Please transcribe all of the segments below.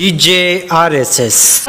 DJRSS.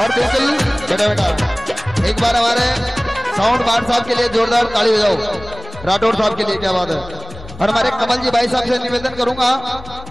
और बिल्कुल बेटा बेटा। एक बार हमारे साउंड बार साहब के लिए जोरदार ताली बजाओ। राठौर साहब के लिए क्या बात है। और हमारे कमल जी भाई साहब से निवेदन करूँगा,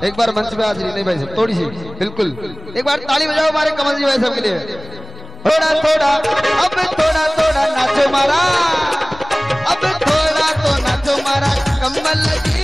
एक बार मंच पे हाजिरी। नहीं भाई साहब, थोड़ी सी, बिल्कुल। एक बार ताली बजाओ हमारे कमल जी भाई साहब के लिए। थोड़ा थोड़ा, अब थोड़ा थोड़ा नाचो मारा अब थोड़ा तो नाचो मारा कमल जी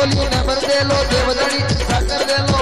खाली जोड़ी न, पर दे लो देवदड़ी साकर दे लो।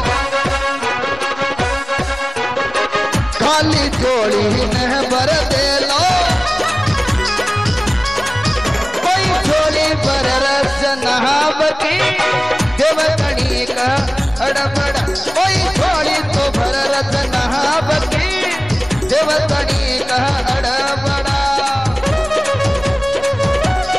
खाली जोड़ी न पर दे लो। कोई जोड़ी पर रस नहावती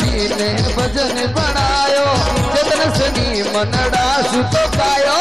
ने भजन बनायो, जतन सनी मनड़ा सुतो पायो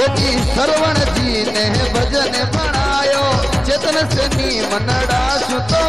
यदि सरवण जी ने भजन बनायो चेतन सनी मनड़ा सुतो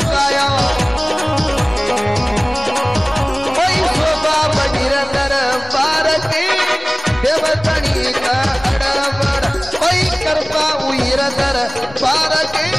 दरबार की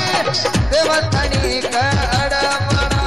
देवतणी का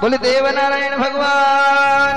बोले देव नारायण भगवान